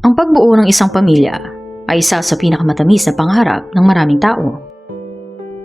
Ang pagbuo ng isang pamilya ay isa sa pinakamatamis na pangarap ng maraming tao.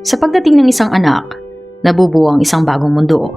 Sa pagdating ng isang anak, nabubuo ang isang bagong mundo.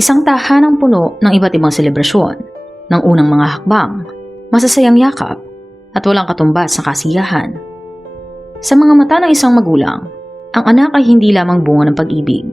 Isang tahanang puno ng iba't ibang selebrasyon, ng unang mga hakbang, masasayang yakap, at walang katumbas na kasiyahan. Sa mga mata ng isang magulang, ang anak ay hindi lamang bunga ng pag-ibig,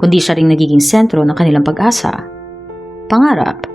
kundi siya ring nagiging sentro ng kanilang pag-asa, pangarap,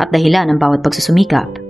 at dahilan ng bawat pagsusumikap.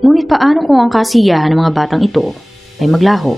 Ngunit paano kung ang kasiyahan ng mga batang ito ay maglaho?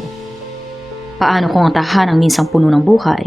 Paano kung ang tahanang minsang puno ng buhay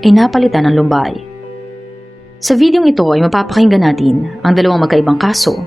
ay napalitan ng lumbay? Sa videong ito ay mapapakinggan natin ang dalawang magkaibang kaso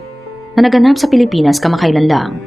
na naganap sa Pilipinas kamakailan lang.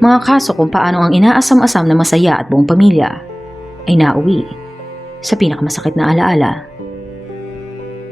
Mga kaso kung paano ang inaasam-asam na masaya at buong pamilya ay nauwi sa pinakamasakit na alaala.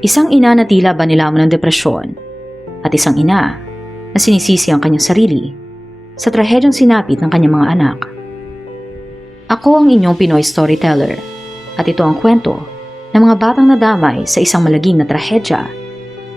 Isang ina na tila ba nilamon ng depresyon at isang ina na sinisisi ang kanyang sarili sa trahedyang sinapit ng kanyang mga anak. Ako ang inyong Pinoy storyteller at ito ang kwento ng mga batang nadamay sa isang malagim na trahedya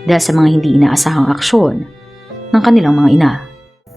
dahil sa mga hindi inaasahang aksyon ng kanilang mga ina.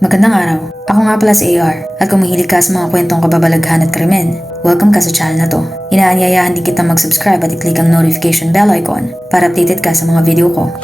Magandang araw. Ako nga pala si AR at kung mahilig ka sa mga kwentong kababalaghan at krimen, welcome ka sa channel na to. Inaanyayahan din kita mag-subscribe at i-click ang notification bell icon para updated ka sa mga video ko.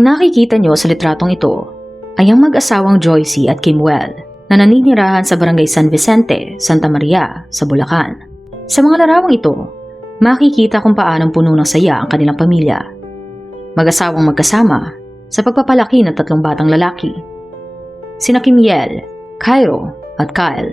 Ang nakikita nyo sa litratong ito ay ang mag-asawang Joycey at Kimwell na naninirahan sa barangay San Vicente, Santa Maria, sa Bulacan. Sa mga larawang ito, makikita kung paanong puno ng saya ang kanilang pamilya. Mag-asawang magkasama sa pagpapalaki ng tatlong batang lalaki. Sina Kimiel, Cairo at Kyle.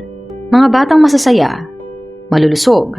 Mga batang masasaya, malulusog,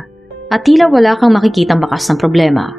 at tila wala kang makikitang bakas ng problema.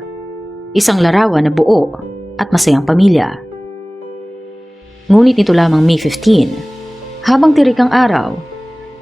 Isang larawan na buo at masayang pamilya. Ngunit ito lamang May 15, habang tirik ang araw,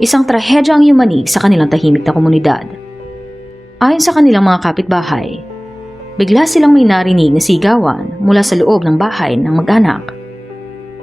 isang trahedya ang yumanig sa kanilang tahimik na komunidad. Ayon sa kanilang mga kapitbahay, bigla silang may narinig na sigawan mula sa loob ng bahay ng mag-anak.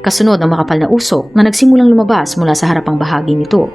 Kasunod ng makapal na usok na nagsimulang lumabas mula sa harapang bahagi nito.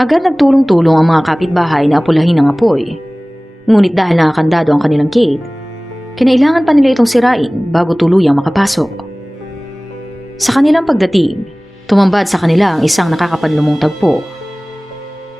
Agad nagtulong-tulong ang mga kapitbahay na apulahin ng apoy. Ngunit dahil nakakandado ang kanilang gate, kinailangan pa nila itong sirain bago tuluyang makapasok. Sa kanilang pagdating, tumambad sa kanila ang isang nakakapanlumong tagpo.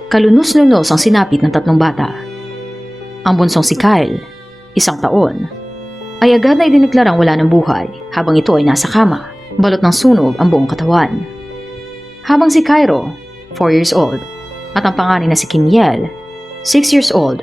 Kalunos-lunos ang sinapit ng tatlong bata. Ang bunsong si Kyle, isang taon, ay agad na idineklarang wala ng buhay habang ito ay nasa kama, balot ng sunog ang buong katawan. Habang si Cairo, 4 years old, at ang panganay na si Kimiel, 6 years old,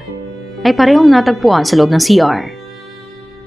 ay parehong natagpuan sa loob ng CR.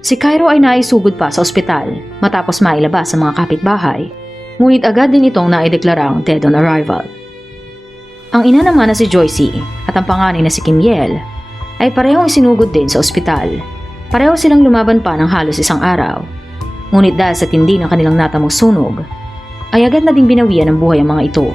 Si Cairo ay naisugod pa sa ospital matapos mailabas sa mga kapitbahay, ngunit agad din itong naideklarang dead on arrival. Ang ina naman na si Joycey at ang panganay na si Kimiel ay parehong isinugod din sa ospital. Pareho silang lumaban pa ng halos isang araw. Ngunit dahil sa tindi ng kanilang natamong sunog, ay agad na ding binawian ng buhay ang mga ito.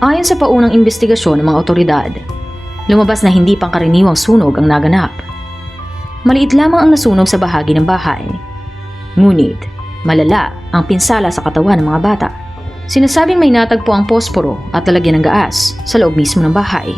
Ayon sa paunang investigasyon ng mga otoridad, lumabas na hindi pangkaraniwang sunog ang naganap. Maliit lamang ang nasunog sa bahagi ng bahay. Ngunit, malala ang pinsala sa katawan ng mga bata. Sinasabing may natagpo ang posporo at lalagyan ng gaas sa loob mismo ng bahay.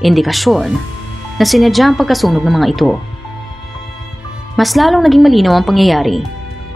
Indikasyon na sinadya ang pagkasunog ng mga ito. Mas lalong naging malinaw ang pangyayari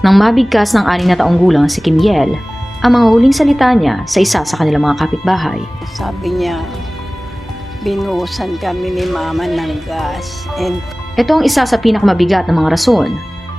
nang mabigkas ng anin na taong gulang si Kimiel ang mga huling salita niya sa isa sa kanilang mga kapitbahay. Sabi niya, binuhusan kami ni mama ng gas. And Ito ang isa sa pinakamabigat na mga rason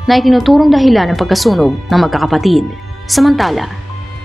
na itinuturong dahilan ng pagkasunog ng magkakapatid. Samantala,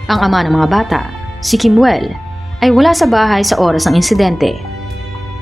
ang ama ng mga bata, si Kimwell, ay wala sa bahay sa oras ng insidente.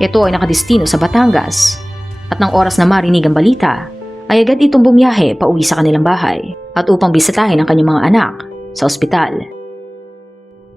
Ito ay nakadistino sa Batangas at ng oras na marinig ang balita, ay agad itong bumiyahe pa uwi sa kanilang bahay at upang bisitahin ang kanyang mga anak sa ospital.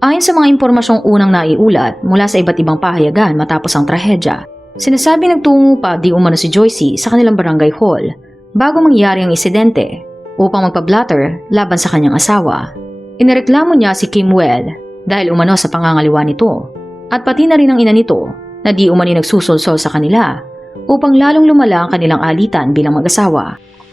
Ayon sa mga impormasyong unang naiulat mula sa iba't ibang pahayagan matapos ang trahedya, sinasabi nagtungo pa di umano si Joycey sa kanilang barangay hall bago mangyari ang insidente upang magpa-blatter laban sa kanyang asawa. Inireklamo niya si Kim Well dahil umano sa pangangaliwa nito at pati na rin ang ina nito na di umani nagsusulsol sa kanila upang lalong lumala ang kanilang alitan bilang mag-asawa.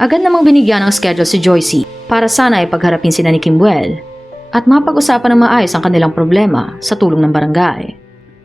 Agad namang binigyan ng schedule si Joycey para sana ay pagharapin sina ni Kimwell at mapag-usapan ng maayos ang kanilang problema sa tulong ng barangay.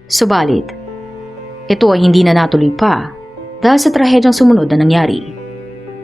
Subalit, ito ay hindi na natuloy pa dahil sa trahedyang sumunod na nangyari.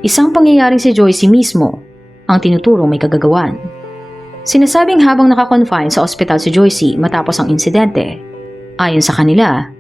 Isang pangyayari si Joyce mismo ang tinuturong may kagagawan. Sinasabing habang nakakonfine sa ospital si Joyce matapos ang insidente, ayon sa kanila,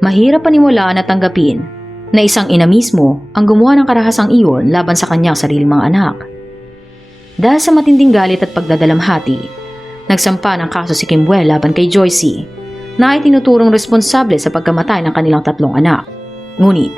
mahirap paniwalaan at tanggapin na isang ina mismo ang gumawa ng karahasang iyon laban sa kanyang sariling mga anak. Dahil sa matinding galit at pagdadalamhati, nagsampa ng kaso si Kimwell laban kay Joyce na ay tinuturong responsable sa pagkamatay ng kanilang tatlong anak. Ngunit,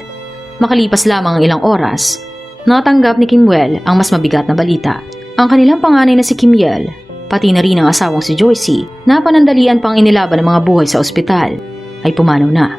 makalipas lamang ang ilang oras, natanggap ni Kimwell ang mas mabigat na balita. Ang kanilang panganay na si Kimiel, pati na rin ang asawang si Joyce, na panandalian pang inilaban ng mga buhay sa ospital, ay pumanaw na.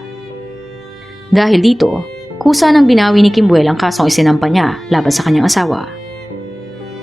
Dahil dito, kusa nang binawi ni Kimwell ang kasong isinampa niya laban sa kanyang asawa.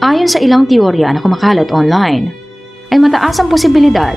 Ayon sa ilang teorya na kumakalat online, ay mataas ang posibilidad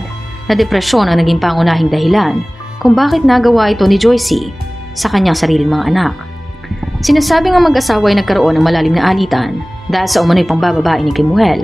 na depresyon ang naging pangunahing dahilan kung bakit nagawa ito ni Joyce sa kanyang sariling mga anak. Sinasabing ang mag-asawa ay nagkaroon ng malalim na alitan dahil sa umano'y pangbababae ni Kimuel.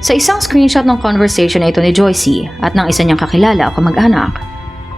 Sa isang screenshot ng conversation na ito ni Joyce at ng isa niyang kakilala o kamag-anak,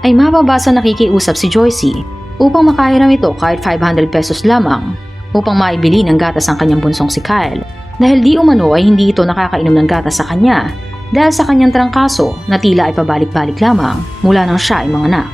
ay mababasa nakikiusap si Joyce upang makahiram ito kahit 500 pesos lamang upang maibili ng gatas ang kanyang bunsong si Kyle dahil di umano ay hindi ito nakakainom ng gatas sa kanya dahil sa kanyang trangkaso na tila ay pabalik-balik lamang mula nang siya ay manganak.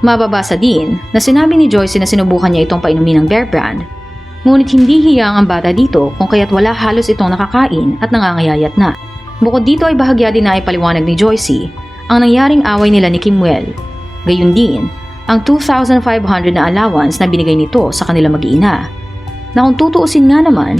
Mababasa din na sinabi ni Joyce na sinubukan niya itong painumin ng Bear Brand ngunit hindi hiyang ang bata dito kung kaya't wala halos itong nakakain at nangangayayat na. Bukod dito ay bahagya din na ipaliwanag ni Joyce ang nangyaring away nila ni Kimwell. Gayun din, ang 2,500 na allowance na binigay nito sa kanilang mag-iina. Na kung tutuusin nga naman,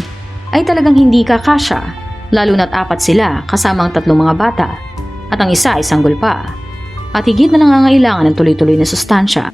ay talagang hindi kakasya, lalo na't apat sila kasama ang tatlong mga bata at ang isa ay sanggol pa. At higit na nangangailangan ng tuloy-tuloy na sustansya.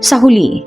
Sa huli,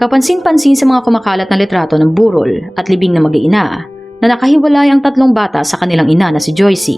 kapansin-pansin sa mga kumakalat na litrato ng burol at libing na mag-iina na nakahiwalay ang tatlong bata sa kanilang ina na si Joyce.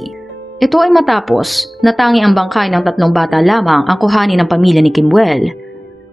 Ito ay matapos na tangi ang bangkay ng tatlong bata lamang ang kuhanin ng pamilya ni Kimwell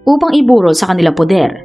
upang iburol sa kanilang poder,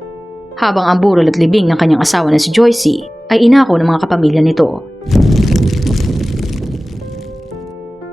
habang ang burol at libing ng kanyang asawa na si Joyce ay inako ng mga kapamilya nito.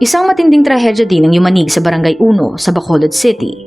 Isang matinding trahedya din ang yumanig sa Barangay 1 sa Bacolod City.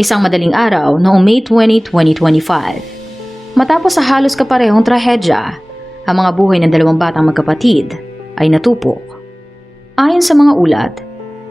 Isang madaling araw noong May 20, 2025. Matapos sa halos kaparehong trahedya, ang mga buhay ng dalawang batang magkapatid ay natupok. Ayon sa mga ulat,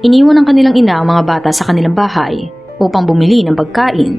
iniwan ng kanilang ina ang mga bata sa kanilang bahay upang bumili ng pagkain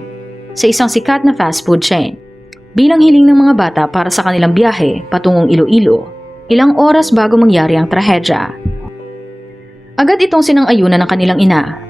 sa isang sikat na fast food chain. Bilang hiling ng mga bata para sa kanilang biyahe patungong Iloilo, ilang oras bago mangyari ang trahedya. Agad itong sinang-ayunan ng kanilang ina.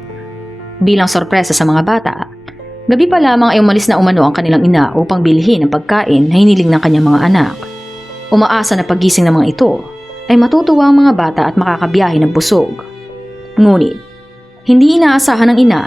Bilang sorpresa sa mga bata, gabi pa lamang ay umalis na umano ang kanilang ina upang bilhin ang pagkain na hiniling ng kanyang mga anak. Umaasa na pagising ng mga ito ay matutuwa ang mga bata at makakabiyahe ng busog. Ngunit, hindi inaasahan ng ina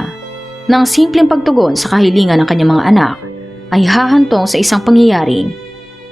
na ang simpleng pagtugon sa kahilingan ng kanyang mga anak ay hahantong sa isang pangyayaring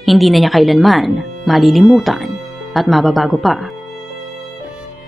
hindi na niya kailanman malilimutan at mababago pa.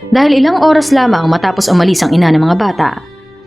Dahil ilang oras lamang matapos umalis ang ina ng mga bata,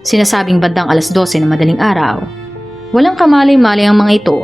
sinasabing bandang alas 12 ng madaling araw, walang kamalay-malay ang mga ito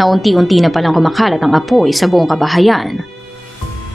na unti-unti na palang kumakalat ang apoy sa buong kabahayan.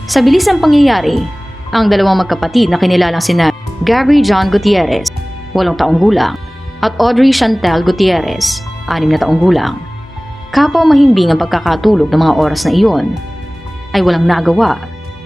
Sa bilis ng pangyayari, ang dalawang magkapatid na kinilalang sina Gabri John Gutierrez, walong taong gulang, at Audrey Chantel Gutierrez, anim na taong gulang. Kapwa mahimbing ang pagkakatulog ng mga oras na iyon, ay walang nagawa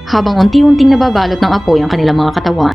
habang unti-unting nababalot ng apoy ang kanilang mga katawan.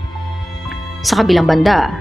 Sa kabilang banda,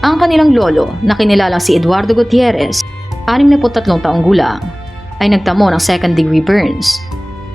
ang kanilang lolo na kinilalang si Eduardo Gutierrez, 63 taong gulang, ay nagtamo ng second degree burns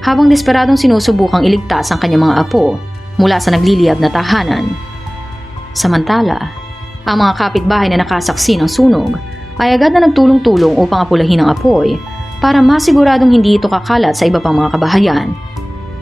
habang desperadong sinusubukang iligtas ang kanyang mga apo mula sa nagliliyab na tahanan. Samantala, ang mga kapitbahay na nakasaksi ng sunog ay agad na nagtulong-tulong upang apulahin ang apoy para masiguradong hindi ito kakalat sa iba pang mga kabahayan.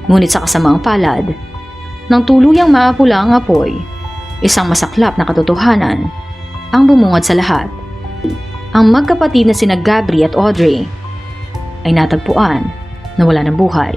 Ngunit sa kasamaang palad, nang tuluyang maapula ang apoy, isang masaklap na katotohanan ang bumungad sa lahat. Ang magkapatid na sina Gabri at Audrey ay natagpuan na wala ng buhay,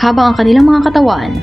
habang ang kanilang mga katawan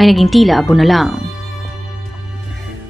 ay naging tila abo na lang.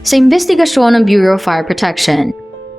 Sa investigasyon ng Bureau of Fire Protection,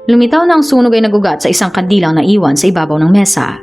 lumitaw na ang sunog ay nagugat sa isang kandilang naiwan sa ibabaw ng mesa,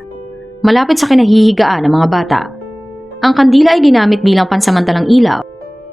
malapit sa kinahihigaan ng mga bata. Ang kandila ay ginamit bilang pansamantalang ilaw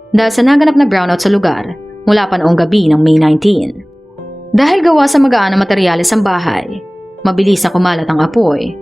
dahil sa naganap na brownout sa lugar mula pa noong gabi ng May 19. Dahil gawa sa magaan na materyales ang bahay, mabilis na kumalat ang apoy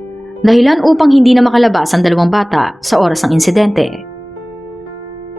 dahilan upang hindi na makalabas ang dalawang bata sa oras ng insidente.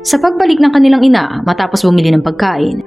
Sa pagbalik ng kanilang ina matapos bumili ng pagkain,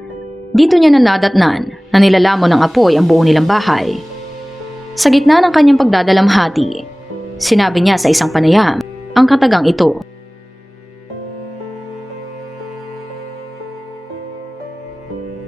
dito niya nanadatnan na nilalamon ng apoy ang buo nilang bahay. Sa gitna ng kanyang pagdadalamhati, sinabi niya sa isang panayam ang katagang ito.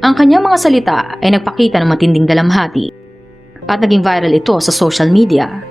Ang kanyang mga salita ay nagpakita ng matinding dalamhati at naging viral ito sa social media.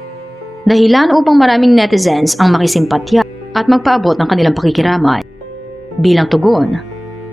Dahilan upang maraming netizens ang makisimpatya at magpaabot ng kanilang pakikiramay. Bilang tugon,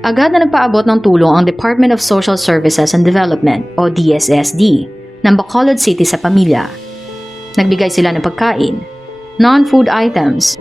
agad na nagpaabot ng tulong ang Department of Social Services and Development o DSSD ng Bacolod City sa pamilya. Nagbigay sila ng pagkain, non-food items,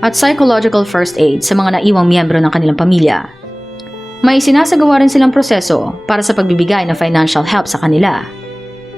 at psychological first aid sa mga naiwang miyembro ng kanilang pamilya. May sinasagawa rin silang proseso para sa pagbibigay ng financial help sa kanila.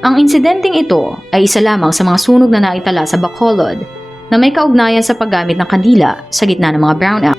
Ang insidenteng ito ay isa lamang sa mga sunog na naitala sa Bacolod na may kaugnayan sa paggamit ng kandila sa gitna ng mga brownout.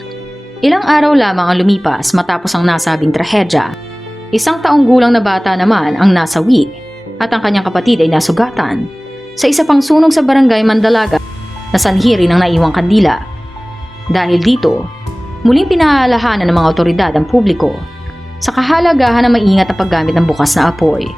Ilang araw lamang ang lumipas matapos ang nasabing trahedya. Isang taong gulang na bata naman ang nasawi at ang kanyang kapatid ay nasugatan sa isa pang sunog sa barangay Mandalaga na sanhiri ng naiwang kandila. Dahil dito, muling pinahaalahanan ng mga otoridad ang publiko sa kahalagahan na maingat ang paggamit ng bukas na apoy,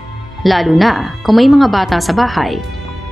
lalo na kung may mga bata sa bahay.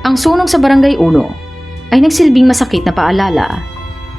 Ang sunog sa barangay 1 ay nagsilbing masakit na paalala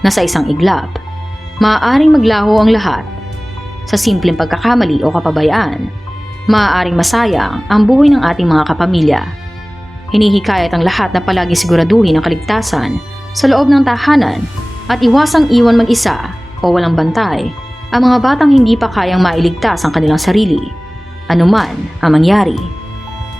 na sa isang iglap, maaaring maglaho ang lahat. Sa simpleng pagkakamali o kapabayaan, maaaring masayang ang buhay ng ating mga kapamilya. Hinihikayat ang lahat na palagi siguraduhin ang kaligtasan sa loob ng tahanan at iwasang iwan mag-isa o walang bantay ang mga batang hindi pa kayang mailigtas ang kanilang sarili, anuman ang mangyari.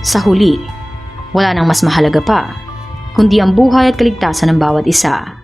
Sa huli, wala nang mas mahalaga pa, kundi ang buhay at kaligtasan ng bawat isa.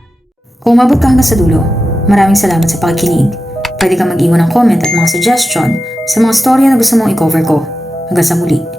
Kung umabot ka hanggang sa dulo, maraming salamat sa pakikinig. Pwede kang mag-iwan ng comment at mga suggestion sa mga storya na gusto mong i-cover ko. Hanggang sa muli.